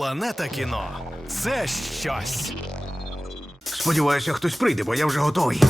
Планета кіно це щось. Сподіваюся, хтось прийде, бо я вже готовий.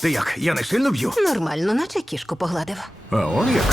Ти як? Я не сильно б'ю? Нормально, наче кішку погладив. А он як?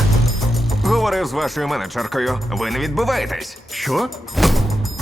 Говорив з вашою менеджеркою. Ви не відбиваєтесь. Що?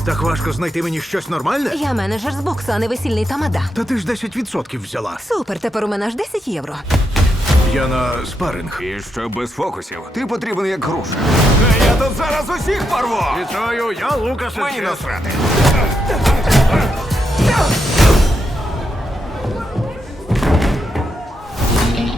Так важко знайти мені щось нормальне? Я менеджер з боксу, а не весільний тамада. Та ти ж 10% взяла. Супер, тепер у мене аж 10 євро. Я на спаринг. І що без фокусів, ти потрібен як груша. А я тут зараз усіх порву! Вітаю, я Лукас. Мені насрати.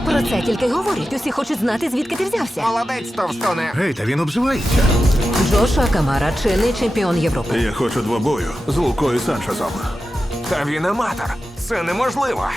Про це тільки говорять. Усі хочуть знати, звідки ти взявся. Молодець, товстоне. Гей, та він обзивається. Джошуа Камара, чинний чемпіон Європи. Я хочу двобою з Лукою Санчезом. Та він аматор. Це неможливо.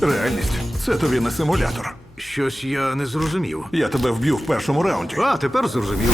Реальність це тобі не симулятор. Щось я не зрозумів. Я тебе вб'ю в першому раунді. А, тепер зрозумів.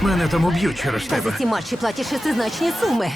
Мене там уб'ють через Та за тебе. ці матчі платять шестизначні суми.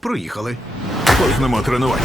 Проїхали. Почнемо тренування.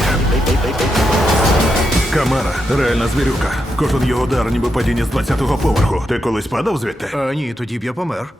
Камера реальна звірюка. Кожен його удар, ніби падіння з 20-го поверху. Ти колись падав звідти? А ні, тоді б я помер.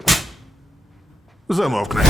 Замовкни.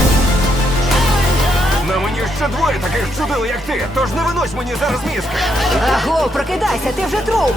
На мені ще двоє таких чудил, як ти. Тож не винось мені зараз мізки. Аго, прокидайся, ти вже труп!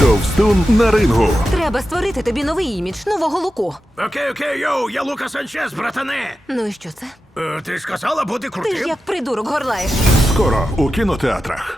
Товстун на рингу. Треба створити тобі новий імідж, нового луку. Окей, окей, йоу, я Лука Санчес, братане. Ну і що це? Е, ти сказала бути Ти крутим? ж як придурок горлаєш. Скоро у кінотеатрах.